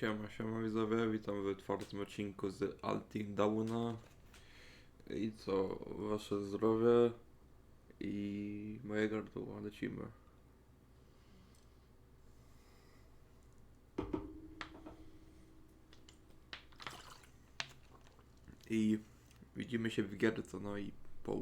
Siema, siema widzowie, witam w czwartym odcinku z Alting Downa. I co, wasze zdrowie i moje gardło, lecimy. I widzimy się w gierce, no i po.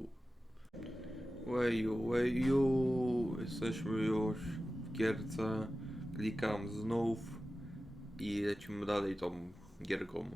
Weju, weju, jesteśmy już w gierce. Klikam znów i lecimy dalej tą gierką.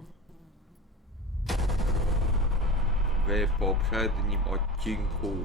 W poprzednim odcinku.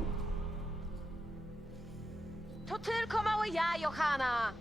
To tylko małe ja, Johana!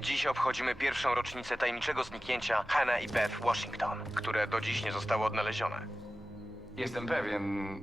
Dziś obchodzimy pierwszą rocznicę tajemniczego zniknięcia Hannah i Beth Washington, które do dziś nie zostało odnalezione. Jestem pewien,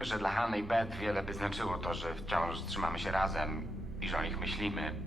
że dla Hanny i Beth wiele by znaczyło to, że wciąż trzymamy się razem i że o nich myślimy.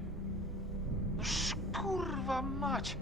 Kurwa mać!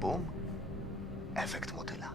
Bum. Efekt motyla.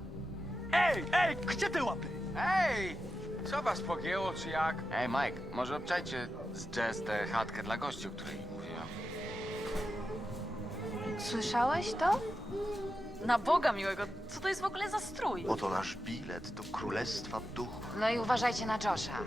Ej, ej, gdzie te łapy? Ej! Co was pogięło, czy jak? Ej, Mike, może obczajcie z Jess tę chatkę dla gości, o której mówiłam. Słyszałeś to? Na Boga miłego, co to jest w ogóle za strój? Oto nasz bilet do Królestwa Duchów. No i uważajcie na Josha.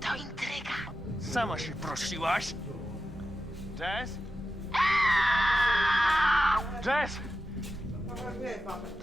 To intryga. Sama się prosiłaś. Jess? Jess!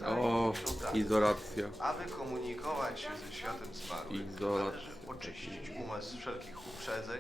O, izolacja. Aby komunikować się ze światem zmarłych, Izolacja. należy oczyścić umysł z wszelkich uprzedzeń,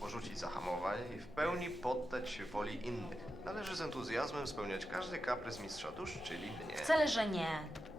porzucić zahamowanie i w pełni poddać się woli innych. Należy z entuzjazmem spełniać każdy kaprys mistrza dusz, czyli mnie. Wcale, że nie.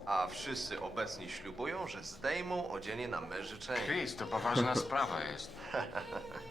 A wszyscy obecni ślubują, że zdejmą odzienie na me życzenie. Chris, to poważna sprawa jest.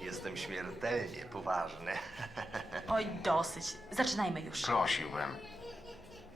Jestem śmiertelnie poważny. Oj, dosyć. Zaczynajmy już. Prosiłbym.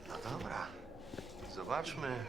No dobra. Zobaczmy.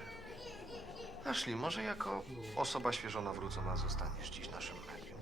Ashley, może jako osoba świeżo nawrócona zostaniesz dziś naszym medium?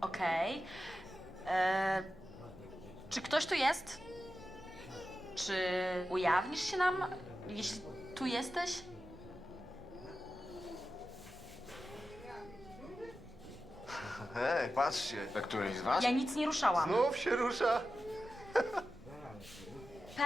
Okej. E, Czy ktoś tu jest? Czy ujawnisz się nam, jeśli tu jesteś? Hej, patrzcie. Do którejś z was? Ja nic nie ruszałam. Znów się rusza. P?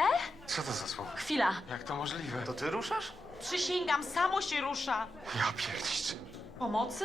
Co to za słowo? Chwila. Jak to możliwe? To ty ruszasz? Przysięgam, samo się rusza. Ja pierdzisz. Pomocy?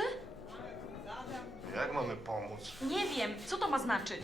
Jak mamy pomóc? Nie wiem, co to ma znaczyć.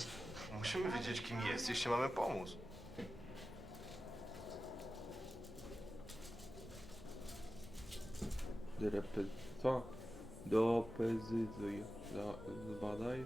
Musimy wiedzieć, kim jest, jeśli mamy pomóc. Drepy... Co? Dopezyzuj. Da- Zbadaj.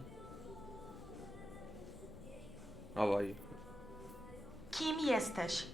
Dawaj. Kim jesteś?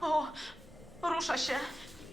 O, rusza się.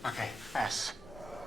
Okej, S.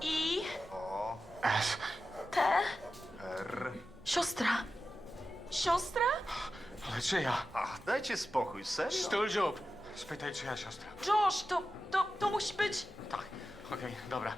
I... O, S. T? R. Siostra. Siostra? Ale czyja? Ach, dajcie spokój, serio? Stul dziób. Spytaj, czyja siostra. Josh, to, to, to musi być... Tak, okej, dobra.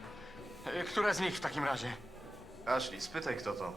E, Która z nich w takim razie? Ashley, spytaj, kto to.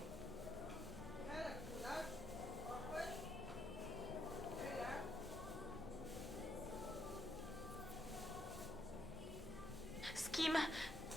Z kim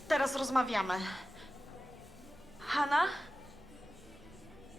teraz rozmawiamy? Hanna?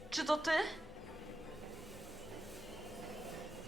Czy to ty?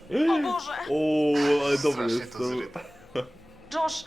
O Boże! O, ale Strasznie jest to to. Josh,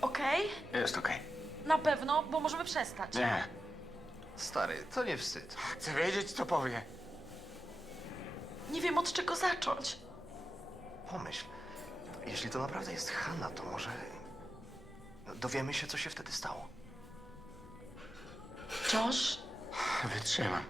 okej? Jest okej. Na pewno, bo możemy przestać. Nie. Stary, to nie wstyd. Chcę wiedzieć, co powie. Nie wiem od czego zacząć. Pomyśl, jeśli to naprawdę jest Hanna, to może dowiemy się, co się wtedy stało. Josh, Wytrzymam.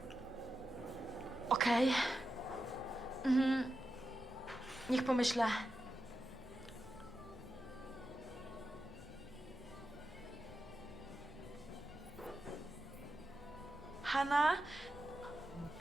okej. Mhm. Niech pomyślę. Hanna,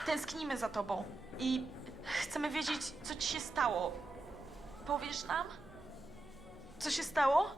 tęsknimy za tobą i chcemy wiedzieć, co ci się stało. Powiesz nam? Co się stało?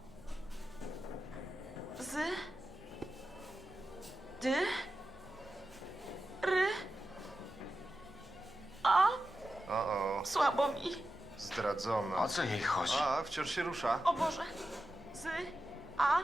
Z... Dy... Ry... A... Słabo mi. Zdradzona. O co jej chodzi? A, wciąż się rusza. O Boże! Z, a,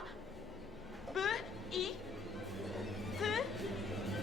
by, i, ty,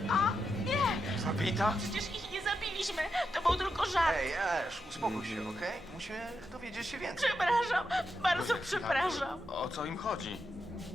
a, nie! Zabita? Przecież ich nie zabiliśmy! To był tylko żart! Ej, Ash, uspokój się, okej? Musimy dowiedzieć się więcej. Przepraszam! Bardzo tak. przepraszam! O co im chodzi?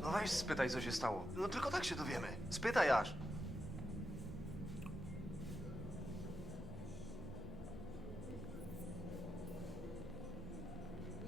No weź spytaj, co się stało. No tylko tak się dowiemy. Spytaj, Ash.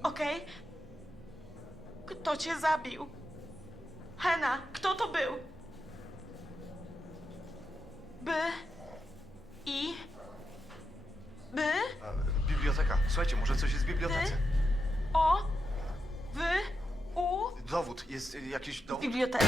Okej? Kto cię zabił? Hena, kto to był? By... I... By... A, biblioteka. Słuchajcie, może coś jest w bibliotece. O... Wy... U... Dowód. Jest y, jakiś W dowód? bibliotece.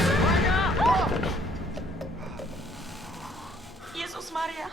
Jezus Maria.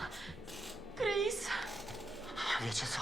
Chris. Wiecie co?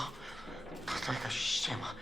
To, to jakaś ściema.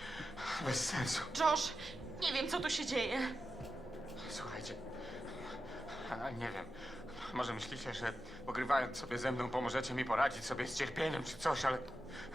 Bez sensu. Josh. Nie wiem, co tu się dzieje. Słuchajcie, a, nie wiem. Może myślicie, że pogrywając sobie ze mną pomożecie mi poradzić sobie z cierpieniem czy coś, ale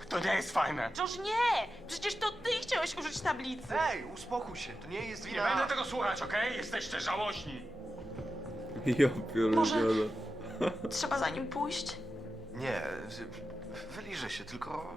to nie jest fajne. Josh, nie! Przecież to ty chciałeś użyć tablicy. Ej, uspokój się. To nie jest Nie wina... będę tego słuchać, okej? Jesteście żałośni. Ja Może- pierdzielę. Trzeba za nim pójść. Nie, wyliżę się, tylko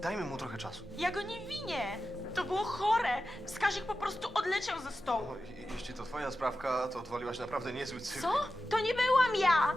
dajmy mu trochę czasu. Ja go nie winię. To było chore. Wskaźnik po prostu odleciał ze stołu. No, i- jeśli to twoja sprawka, to odwaliłaś naprawdę niezły cyrk. Co? To nie byłam ja!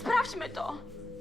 Sprawdźmy to.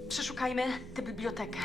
Przeszukajmy tę bibliotekę.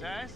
Jess?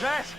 Jess!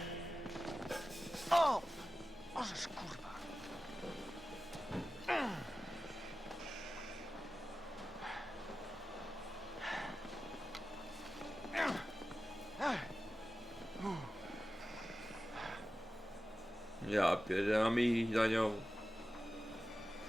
Za nią.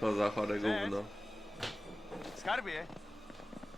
Co za chore gówno. Skarbie!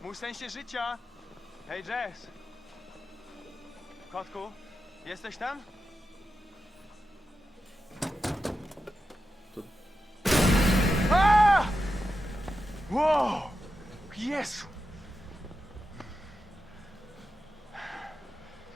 Mój sensie życia! Hej, Jess! Kotku, jesteś tam? To- A! Wow! Jezu!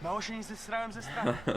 Mało się nie zestrałem ze strachu.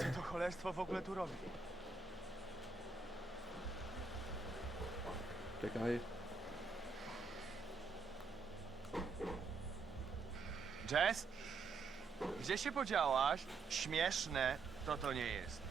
Co to cholerstwo w ogóle tu robi? Czekaj. Jess? Gdzie się podziałaś? Śmieszne to to nie jest.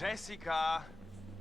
Jessica,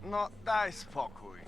no daj spokój.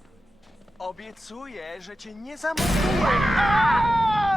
Obiecuję, że cię nie zamorduję.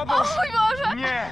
O Boże! Mój Boże! Nie!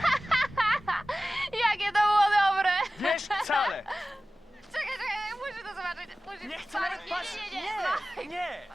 Jakie to było dobre! Wiesz wcale! Czekaj, czekaj, muszę to zobaczyć. Muszę Nie chcę nawet patrzeć! Nie, nie, nie, nie. Nie! nie.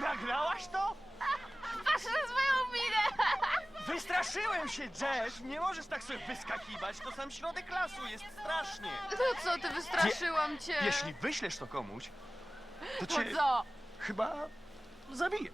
Nagrałaś to? Patrz na swoją minę! Wystraszyłem się, Jess! Nie możesz tak sobie wyskakiwać, to sam środek lasu, jest strasznie! No co ty, wystraszyłam cię. Jeśli wyślesz to komuś, to Po cię co? chyba zabiję.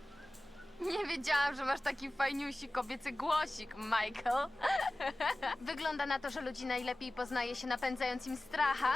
Nie wiedziałam, że masz taki fajniusi kobiecy głosik, Michael. Wygląda na to, że ludzi najlepiej poznaje się napędzając im stracha.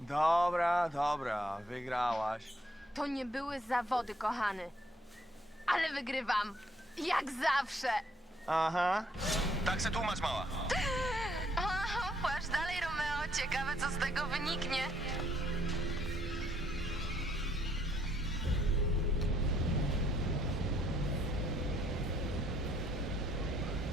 Dobra, dobra, wygrałaś. To nie były zawody, kochany. Ale wygrywam. Jak zawsze. Aha. Tak se tłumacz, mała. O, płacz dalej, Romeo. Ciekawe, co z tego wyniknie.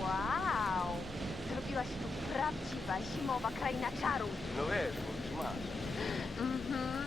Wow! Zrobiła się tu prawdziwa zimowa kraina czarów. No wiesz, bo już masz. Mhm.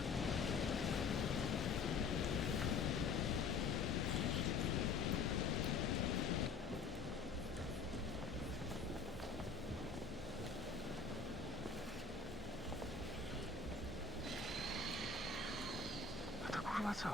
Co?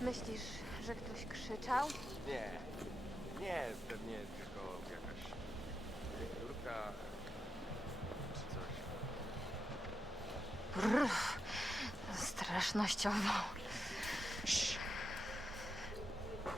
Myślisz, że ktoś krzyczał? Nie. Nie, pewnie tylko jakaś wiewiórka czy coś. Brrr, strasznościowo.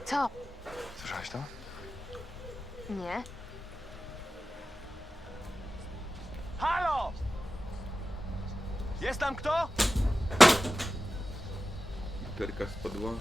Co? Słyszałeś to? Nie. Halo! Jest tam kto? Literka spadła.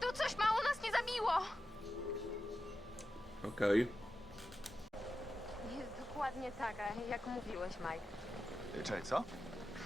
Tu coś mało nas nie zabiło! Okej. Jest dokładnie taka, jak mówiłeś, Mike. Czekaj, co?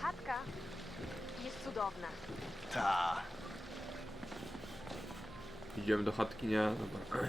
Chatka jest cudowna. Ta. Idziemy do chatki, nie? Dobra.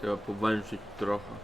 Trzeba powężyć trochę.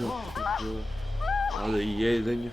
Pierdzielę. Ale jeden.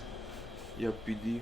Ja PD.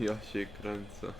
Ja się kręcę.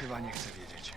Chyba nie chcę wiedzieć.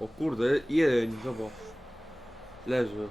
o kurde, jeden, zobacz. Leży.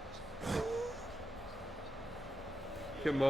Siema.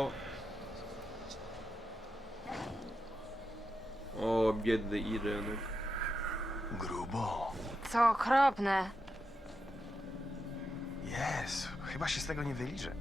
O, biedny Irenek. Grubo. Co okropne. Jest. Chyba się z tego nie wyliżę.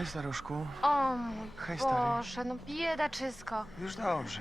Hej, staruszku. O mój Hej, stary. Boże, no biedaczysko. Już dobrze.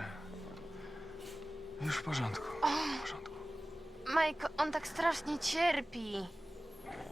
Już w porządku. W porządku. Mike, on tak strasznie cierpi.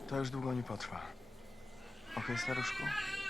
To już długo nie potrwa. Okej, staruszku?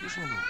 Już niedługo.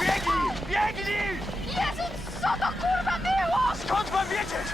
Biegnij! Biegnij! Jezu, co to kurwa było? Skąd mam wiedzieć?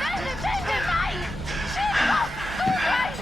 Tędy, tędy, Mike! Szybko! Tutaj!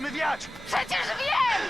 Musimy wiać! Przecież wiem!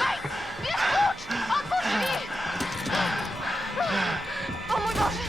Mike, bierz klucz! Otwórz drzwi! O mój Boże!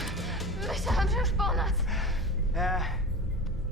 Myślałam, że już po nas. E,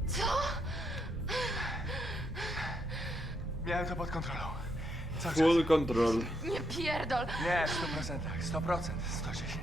Co? miałem to pod kontrolą. Cały czas. Full control. Nie pierdol. Nie, w 100%, 100%, 110.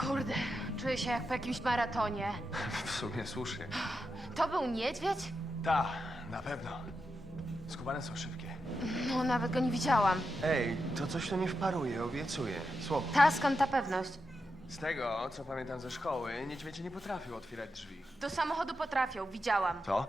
Kurde, czuję się jak po jakimś maratonie. W sumie słusznie. To był niedźwiedź? Ta, na pewno. Skubane są szybkie. No, nawet go nie widziałam. Ej, to coś tu nie wparuje, obiecuję. Słowo. Ta, skąd ta pewność? Z tego, co pamiętam ze szkoły, niedźwiedzie nie potrafił otwierać drzwi. Do samochodu potrafią, widziałam. Co?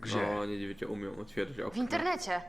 Gdzie? No, niedźwiedzie umią otwierać okno. W internecie.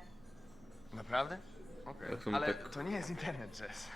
Naprawdę? Okej. Są Ale tak- to nie jest internet, Jess.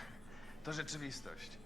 To rzeczywistość.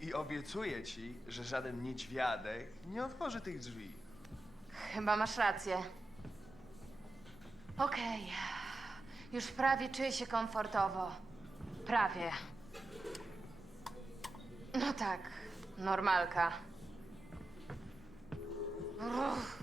I obiecuję ci, że żaden niedźwiadek nie otworzy tych drzwi. Chyba masz rację. Okej. Już prawie czuję się komfortowo. Prawie. No tak, normalka. Uff,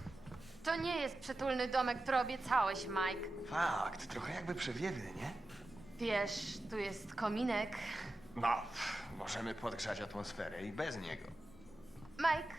to nie jest przytulny domek, który obiecałeś, Mike. Fakt, trochę jakby przewiewy, nie? Wiesz, tu jest kominek. No, możemy podgrzać atmosferę i bez niego. Mike,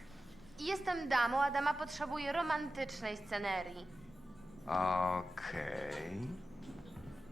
jestem damą, a dama potrzebuje romantycznej scenerii. Okej.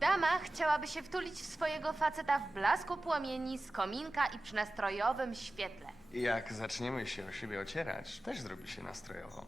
Dama chciałaby się wtulić w swojego faceta w blasku płomieni z kominka i przy nastrojowym świetle. Jak zaczniemy się o siebie ocierać, też zrobi się nastrojowo.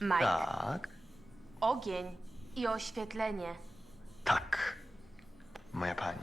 Mike, Tak? ogień i oświetlenie. Tak. Moja pani.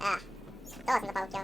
А, кто на пауке?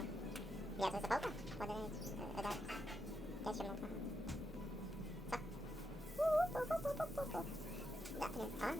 Я тут паука? Подожди, да. Я чему? Так. Да, блин, а?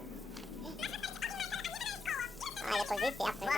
А, я тут здесь, я тут.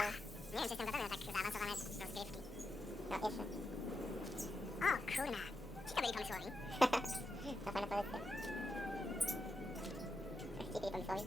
Не, сейчас я готовлю так зааvanсованные разгревки. Да, еще. О, круто. Чего были помысловы? Да, понятно, подожди. Чего были помысловы?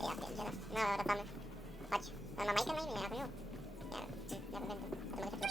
Я, блин, да. Ну, ротаны. Chodź. No, ma majkę na imię, ja wiem. Ja, ja będę... To będę tak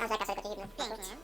No, rzeka sobie go dziwny. Pięknie.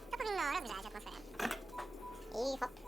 Hop.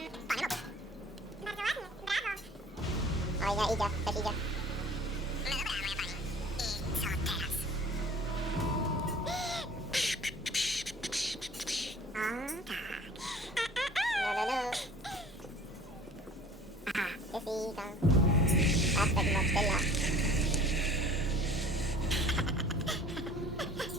Bardzo ładnie, brawo. Oj, ja idzie, też idzie.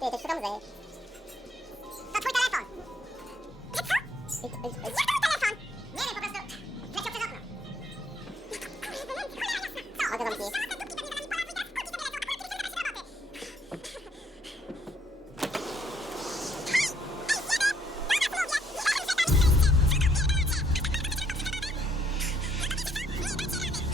네, 저 수감자예요. 저돌 됐어?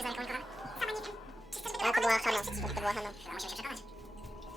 się zarekomendowała? Sama nie wiem. Czy chcesz być no, A to była Hanna, to była Hanna. Musimy się przekonać.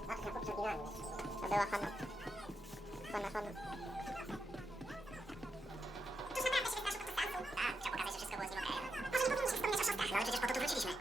Matka, chłopcze, oryginalnie. To była Hanna. Hanna, Hanna. To już naprawdę się wystraszył pod dystansu. A, chciał pokazać, że wszystko było z nim okej. Może nie powinniśmy wspominać o szóstkach, no ale przecież po to tu wróciliśmy.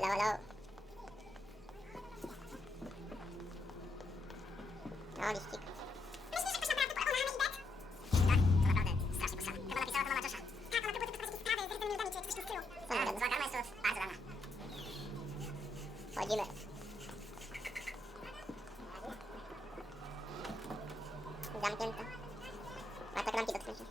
แล้วแล้วเอาดิสติก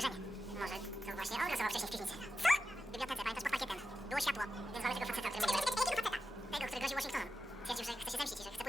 strzeżenia. Może to właśnie on losował wcześniej w piwnicy. Co? W bibliotece, pamiętasz, pod pakietem. Było światło, więc mamy tego faceta, który... Jakiego faceta? Tego, który groził Waszyngtonem. Twierdził, że chce się zemścić, że chce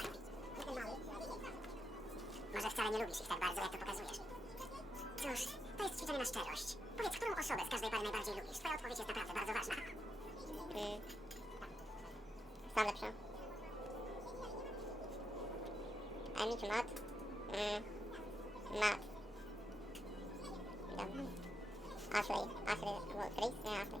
Grace? Nie, Ashley.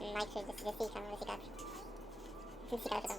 Mike czy Jessica, no Jessica. Jessica czy tam.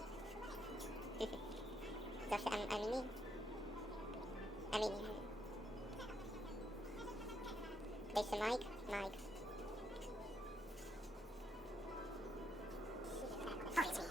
Zawsze Am Amini. Amini. Grace czy Mike? Mike. Powiedz mi,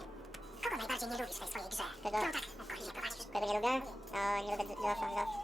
kogo najbardziej nie lubisz w tej swojej grze? Kogo? Którą tak ukochanie prowadzisz? Kogo nie lubię? O, nie lubię Josha, Josh.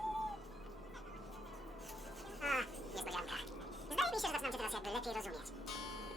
lepiej rozumieć.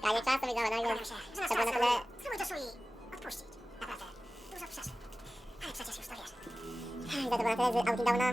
Ja nie czas to widzę, nagle Obawiam się, że nas trzeba czas na tyle... zrobić. Spróbuj to Sui odpuścić. Naprawdę. Dużo przeszedł. Ale przecież już to wiesz. Ej, To było na tyle z Audi Downa.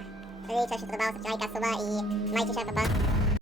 Jeżeli coś się podobało, zostawcie lajka, suba i majcie się, pa pa.